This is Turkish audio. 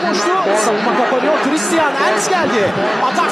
koştu. Savunma kapanıyor. Christian Ernst geldi. Atak